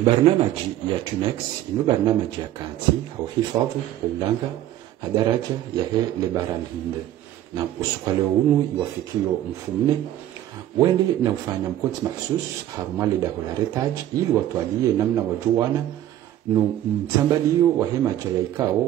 barnamaji ya tunex ino barnamaji ya kanti hauhifadhi ulanga hadaraja ya he le baralhinde na usukale unu iwafikio mfumne wende na ufanya mkoti mahsus harumali dahola retaj ili watwalie namna wajuwana no mtambalio wa hema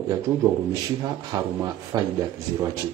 ya jojo urumishiha haruma faida zirwaji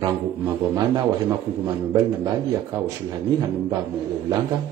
rangu magwamana wa hema kungumano mbali na mbali yakao shilhani hanumbamu wa ulanga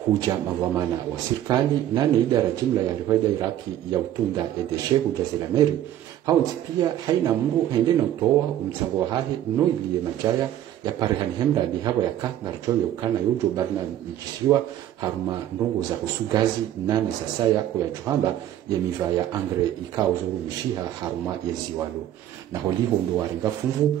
huja mavamana wa serikali nane idara jumla ya lihweda iraki ya utunda edeshe huja zilameri Hao pia haina mungu haende na utoa umtsango wa hahe no iliye majaya ya parihani hemradi habo yaka ngarcho ya ukana yojo barna mjisiwa haruma ndongo za husugazi nane sasa yako ya juhamba ya miva ya angre ika uzuru mishiha haruma ya ziwalo. Na holiho ndo waringa funvu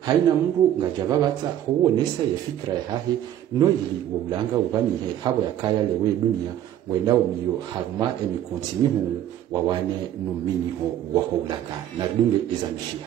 haina mru ngajababata huo nesa ya fikra ya hahe no ili wa ulanga ubamihe habo yakaya lewe dunia wendao miyo haruma emikontimihu wawane numiniho waho ulanga. Na dunge izamishiha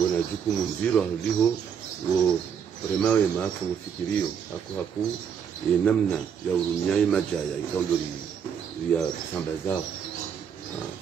wona jukumu nziro aliho wo remawe maafu mufikirio. Haku haku namna ya urumia majaya ikaundo ya samba zao.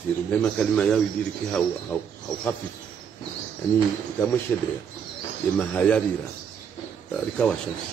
Tirumema kalima yao idiriki hau hau hau hafifu yani ikamweshedea ye mahayarira rikawa shashi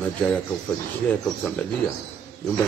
majaya kaufadishia yakausambalia nyumba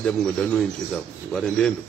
jabu ngodano incheza warendendo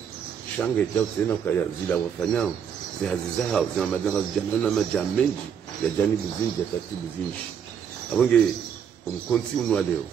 shange jau tena ukayazila wafanyao zihazizahau zinamadanga zijana na maja mengi ya janibu zinji ya tatibu vinshi abonge umkonti unwa leo.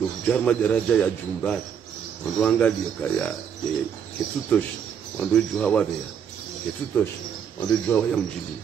Do hujar madaraja ya jumbari. Wando angalia kaya ketutosh wando juha wabea ketutosh wando juha waya mjili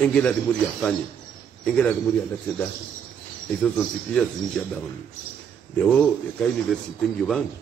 engela limuri afanye engela limuri alatenda hizo zonsikia zinji ya baoni leo yaka universite ngiyobanga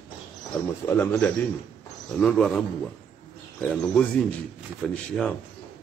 hari masuala madadini anondo arambua kaya ndongozi nji zifanishi yao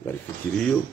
ngarifikirio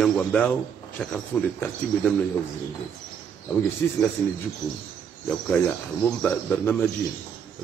yangu ambao shakarfunde taratibu namna ya uzirengezi abonge sisi ngasini jukumu ya kukaya harimo barnamaji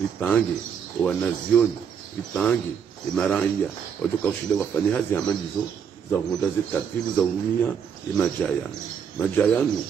ripange wanazioni ripange imaranya watoka ushida wafanye hazi amalizo za ngoda ze taratibu za urumia imajayanu majayanu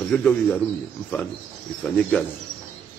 ya yarumia mfano rifanye gazi.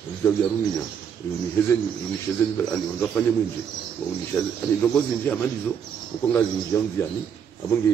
Rajojo yarumia unihezeni unishezeni ani ondafanye mwinje unisheze ani ndongozi nje amalizo uko ngazi nje mziani abonge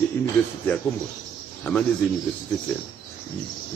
ye university ya Kongo amande ze university tena.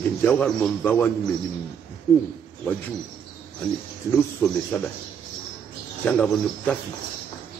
Ngenjao harmo mbawa nyume ni mkuu wa juu. Ani tinosome sada. Changa bono tafiti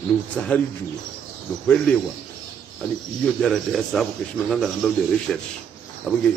ni utahari juu ni kuelewa. Ani hiyo daraja ya sababu keshima nganga namba ile research abonge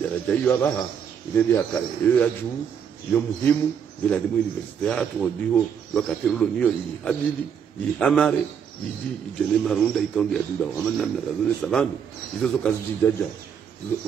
daraja hiyo abaha ile ya kale hiyo ya juu yo muhimu bila dimu universite yatu odiho wakatirulo niyo yihabili yihamare ihamare iji ijene marunda ikaundi ya duda. Wama namna razone sabandu izo zo kazi jijaja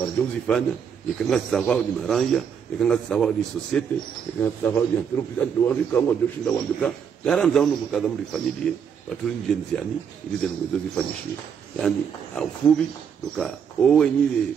warjo uzifanya yakanga sawao ni maranya yakanga sawao ni societe yakanga sawao ni entreprise ndo wafika ngo ndio shinda wambika gara za unu mukadha mlifanyijie waturi njenziani ili zenu kwezo zifanyishie. Yani aufubi doka owe nyile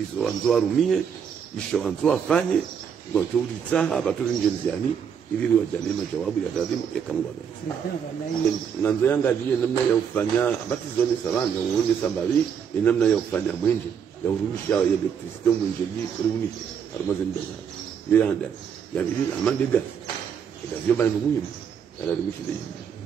izo wanzo arumie isho wanzo afanye ngoto ulitsaha abaturi njenziani ili wajane majawabu ya lazima yakangwa nanzo yangalie namna ya kufanya batizoni sabanga uone sambali namna ya kufanya mwenje ya urumisha ya elektrisite mwenje ji runi armaze ndaza yanda ya bili amande gas gas yo bana muhimu ala rumishi de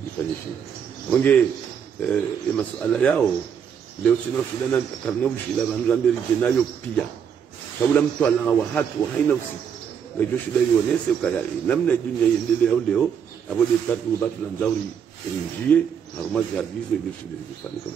ifanye shi onge e masuala yao leo sina shida karne ushila banza mbele jenayo pia. Kabla mtu ala wa hatu haina usiku ngajua shida ionyeshe namna dunia iendelee au leo hapo tatu batu la nzauri rinjie harumazi habizo ile shida ilifanyika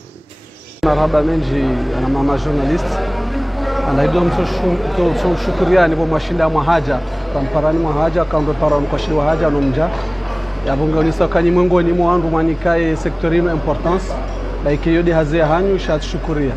marhaba menji ana mama journalist. Anaido mso shukuriani bo mashinda mwa haja kamparani mahaja. Kaundo parani kwa shida haja no mja. Yabunga unisa kanyi mwengoni mwa wandu mwanikae sektorino importance. Like yodi haze hanyu shat shukuria.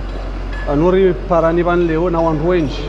Anuri parani ban leo na wandu wenji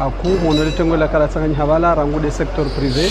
aku monole tengola kala tsangani havala rangu de secteur privé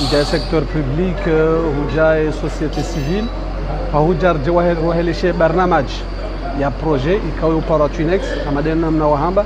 huja secteur public huja société barnamaj ya projet ikawe upara tunex amadeni namna wahamba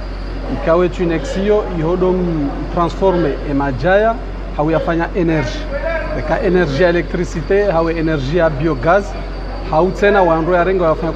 ikawe tunex ihodom transforme emajaya hauyafanya energy energy biogaz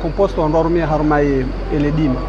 compost wandu warumia haruma eledima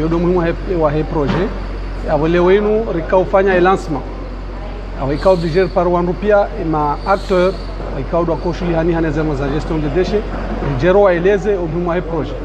yodo muhimu wa he projet avole wenu rikaufanya lancement awa ika obligé par wandu pia ma acteur ikaudwa koshuli hani hane zema za gestion de déchets. Rijero waeleze umuhimu wa hii projet.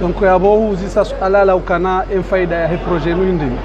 Donc yabo huzisa suala la ukana en faida ya he projet nu hindini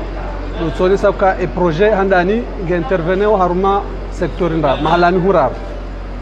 utsonesa ka e projet handani nge intervenir haruma secteur nda mahalani hurar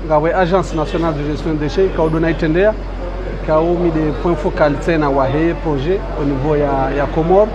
ngawe agence nationale de gestion de déchets ikaudona itendea ikao mi de point focal tena wa he projet au niveau ya, ya Comore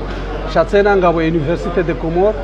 shatena ngabo université de Comore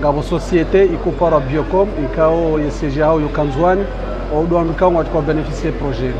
ngabo société ikopara biocom ikao yeseje hao yokanzwani oudwanduka ngwatiko beneficie projet.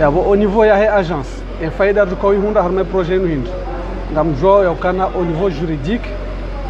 Yabo au niveau ya he agence en faida duka ihunda harme projet nu hindi ngamjo yaukana au niveau juridique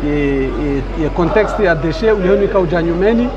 ye, contexte ya déchet ikao janyumeni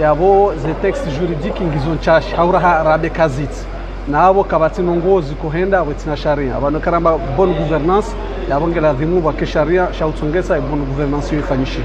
yabo ze texte juridique ngizon chashi haura ha rabe kaziti nabo kabatsinongozi kuhenda wetina sharia. Abantu karamba bonne gouvernance yabo ngeladhimu bake sharia shautsongesa bon gouvernance yoifanyishi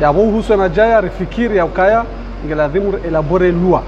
yavo uhuswe na jaya rifikiri yaukaya ngeladhimu elabore lua.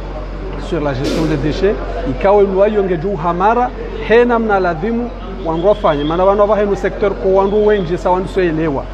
Sur la gestion des déchets ikawe lua hiyo ngeju hamara hena mna ladhimu wandu wafanye. Maana vanu avahenu secteur ko wandu wenji sa wandu soelewa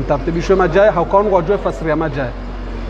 mtatibishwe majaya haukaonu wajue fasiri ya majaya.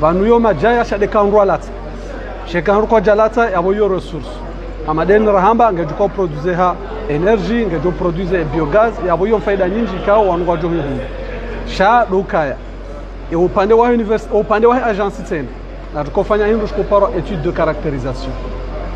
Vanu yo majaya shadekandu alatsa shekandu kwa jalata yavo yo ressource amadeni rahamba ngejuka produise ha energy ngejo produise biogaz yabo yo faida nyingi kao wanu wajo hungu sha dukaya e upande wa university upande wa agence tena na tukofanya hindu shikopara etude de caractérisation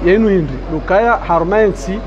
yenu hindi dukaya harmaensi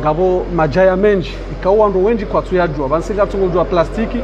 ngabo majaya menji ikao wandu wenji kwa tuyajua vansinga tungujua plastiki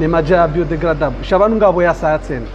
ni majaya biodegradable. Shabanu ngabo ya saa tena.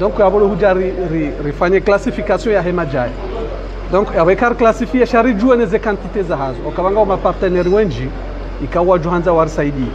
Donc yabolo huja ri, ri, rifanye classification ya he majaya donc awekar classifie shari jua neze quantité za hazo okavanga wa mapartenaire wenji ikawa wajuhanza warisaidie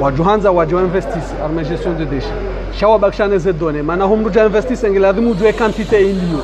wajuhanza wajo investise arme gestion de déchets shawa bakisha neze done maana humru ja investise ngiladhimu jue quantité iliyo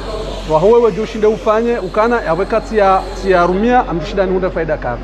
wahowe weje ushinde ufanye ukana yaweka tia tia rumia amshida ni hunda faida kar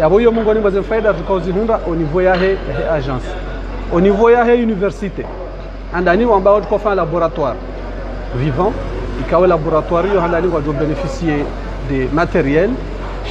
yabo hiyo mungu ni mbaze faida tukauzi hunda au niveau ya he, he agence au niveau ya he université andani ambao tukofanya laboratoire vivant ikawe laboratoire hiyo handani wajo beneficier de matériel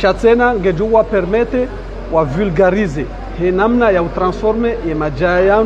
shatena ngejo wa permete wa vulgarize he namna ya utransforme ye majaya yanu